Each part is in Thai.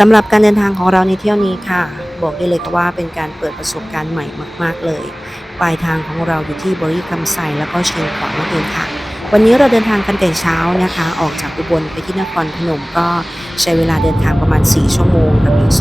สำหรับการเดินทางของเราในเที่ยวนี้ค่ะ บอกได้เลยค่ะว่าเป็นการเปิดประสบการณ์ใหม่มาก ๆ เลย ปลายทางของเราอยู่ที่บริคำไซแล้วก็เชียงขวางนั่นเองค่ะ วันนี้เราเดินทางกันแต่เช้านะคะ ออกจากอุบลไปที่นครพนมก็ใช้เวลาเดินทางประมาณ 4 ชั่วโมงกับอีก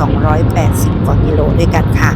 280 กว่ากิโลด้วยกันค่ะ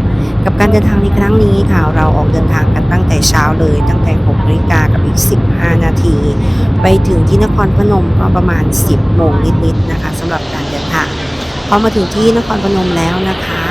กับการเดินทางในครั้งนี้ค่ะ เราออกเดินทางกันตั้งแต่เช้าเลย ตั้งแต่6นาฬิกากับอีก 15 นาที ไปถึงที่นครพนมก็ประมาณ 10 โมงนิดๆนะคะสำหรับการเดินทาง พอมาถึงที่นครพนมแล้วนะคะ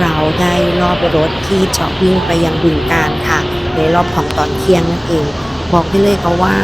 เราได้รอบรถที่เจาะวิ่งไปยังบึงการค่ะในรอบของตอนเที่ยงนั่นเอง บอกได้เลยค่ะว่า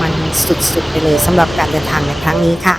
มันสุดๆไปเลยสำหรับการเดินทางในครั้งนี้ค่ะ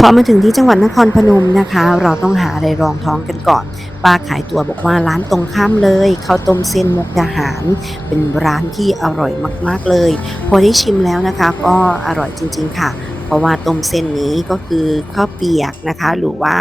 พอมาถึงที่จังหวัดนครพนมนะคะ เราต้องหาอะไรรองท้องกันก่อน ป้าขายตัวบอกว่าร้านตรงข้ามเลยข้าวต้มเส้นมุกดาหาร เป็นร้านที่อร่อยมากๆเลย พอได้ชิมแล้วนะคะ ก็อร่อยจริง ๆ ค่ะ เพราะว่าต้มเส้นนี้ก็คือข้าวเปียกนะคะ หรือว่า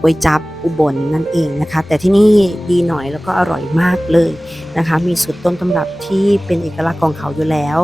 ก๋วยจับอุบลนั่นเองนะคะ แต่ที่นี่ดีหน่อยแล้วก็อร่อยมากเลยนะคะ มีสูตรต้นตำรับที่เป็นเอกลักษณ์ของเขาอยู่แล้ว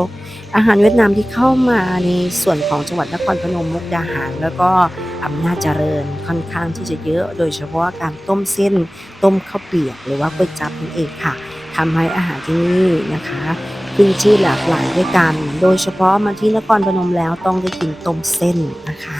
อาหารเวียดนามที่เข้ามาในส่วนของจังหวัดนครพนมมุกดาหาร แล้วก็อำนาจเจริญค่อนข้างที่จะเยอะ โดยเฉพาะการต้มเส้น ต้มข้าวเปียก หรือว่าก๋วยจับนั่นเองค่ะทำให้อาหารที่นี่นะคะ ขึ้นชื่อหลากหลายด้วยกัน โดยเฉพาะมาที่นครพนมแล้วต้องได้กินต้มเส้นนะคะ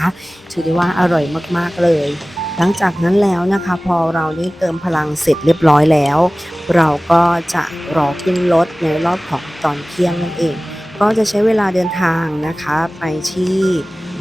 ถือได้ว่าอร่อยมากๆเลย หลังจากนั้นแล้วนะคะพอเราได้เติมพลังเสร็จเรียบร้อยแล้ว เราก็จะรอขึ้นรถในรอบของตอนเที่ยงนั่นเอง ก็จะใช้เวลาเดินทางนะคะ ไปที่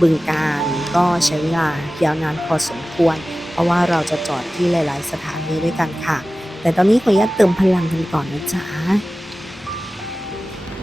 บึงการก็ใช้เวลายาวนานพอสมควร เพราะว่าเราจะจอดที่หลาย ๆ สถานีด้วยกันค่ะ แต่ตอนนี้ขออนุญาตเติมพลังกันก่อนนะจ๊ะ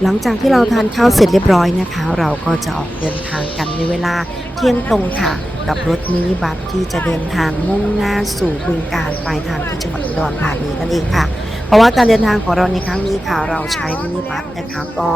หลังจากที่เราทานข้าวเสร็จเรียบร้อยนะคะ เราก็จะออกเดินทางกันในเวลาเที่ยงตรงค่ะ กับรถมินิบัสที่จะเดินทางมุ่งหน้าสู่บึงการปลายทางที่จังหวัดอุดรธานีนั่นเองค่ะ เพราะว่าการเดินทางของเราในครั้งนี้ค่ะ เราใช้มินิบัสนะคะ ก็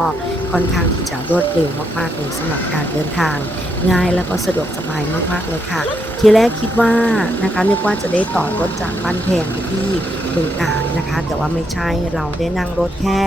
ค่อนข้างที่จะรวดเร็วมากๆเลยสำหรับการเดินทาง ง่ายแล้วก็สะดวกสบายมากๆเลยค่ะ ทีแรกคิดว่านะคะนึกว่าจะได้ต่อรถจากบ้านแพงไปที่บึงการนะคะ แต่ว่าไม่ใช่เราได้นั่งรถแค่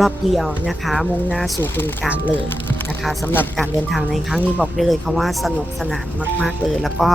รอบเดียวนะคะ มุ่งหน้าสู่บึงการเลยนะคะสำหรับการเดินทางในครั้งนี้บอกได้เลยค่ะว่าสนุกสนานมาก ๆเลย แล้วก็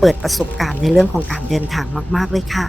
เปิดประสบการณ์ในเรื่องของการเดินทางมาก ๆเลยค่ะ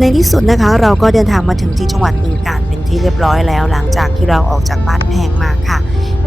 ในที่สุดนะคะเราก็เดินทางมาถึงที่จังหวัดบึงกาฬเป็นที่เรียบร้อยแล้ว หลังจากที่เราออกจากบ้านแพงมาค่ะ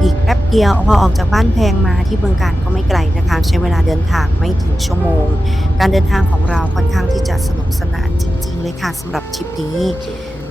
อีกแป๊บเดียวพอออกจากบ้านแพงมาที่บึงการก็ไม่ไกลนะคะ ใช้เวลาเดินทางไม่ถึงชั่วโมง การเดินทางของเราค่อนข้างที่จะสนุกสนานจริง ๆ เลยค่ะสำหรับทริปนี้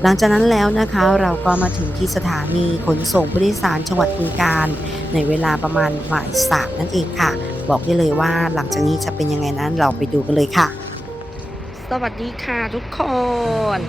หลังจากนั้นแล้วนะคะเราก็มาถึงที่สถานีขนส่งผู้โดยสารจังหวัดบึงการ ในเวลาประมาณบ่ายสามนั่นเองค่ะ บอกได้เลยว่าหลังจากนี้จะเป็นยังไงนั้นเราไปดูกันเลยค่ะ สวัสดีค่ะทุกคน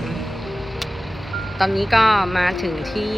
ตอนนี้ก็มาถึงที่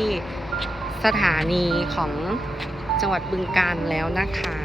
สถานีของจังหวัดบึงการแล้วนะคะ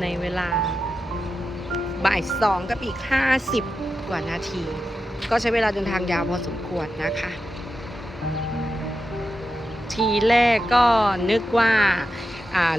ในเวลาบ่ายสองกับอีก 50 กว่านาที ก็ใช้เวลาเดินทางยาวพอสมควรนะคะ ทีแรกก็นึกว่า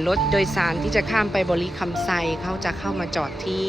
รถโดยสารที่จะข้ามไปบริคำไซเขาจะเข้ามาจอดที่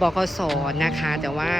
บกสนะคะ แต่ว่า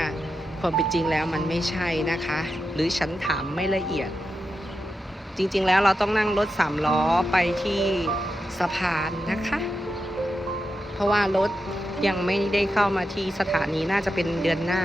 ความเป็นจริงแล้วมันไม่ใช่นะคะ หรือฉันถามไม่ละเอียด จริงๆแล้วเราต้องนั่งรถสามล้อไปที่สะพานนะคะ เพราะว่ารถยังไม่ได้เข้ามาที่สถานีน่าจะเป็นเดือนหน้า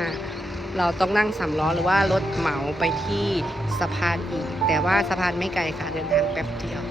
เราต้องนั่งสามล้อหรือว่ารถเหมาไปที่สะพานอีก แต่ว่าสะพานไม่ไกลค่ะเดินทางแป๊บเดียว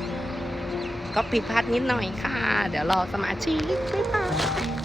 ก็ผิดพลาดนิดหน่อยค่ะ เดี๋ยวรอสมาชิกบ๊ายบาย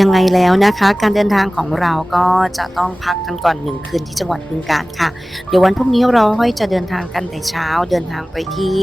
ยังไงแล้วนะคะ การเดินทางของเราก็จะต้องพักกันก่อนหนึ่งคืนที่จังหวัดบึงกาฬค่ะ เดี๋ยววันพรุ่งนี้เราค่อยจะเดินทางกันแต่เช้า เดินทางไปที่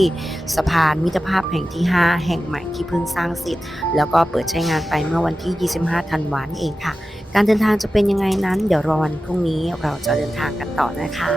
สะพานมิตรภาพแห่งที่ 5 แห่งใหม่ที่เพิ่งสร้างเสร็จแล้วก็เปิดใช้งานไปเมื่อวันที่ 25 ธันวาคมนี่เองค่ะ การเดินทางจะเป็นยังไงนั้น เดี๋ยวรอวันพรุ่งนี้เราจะเดินทางกันต่อนะคะ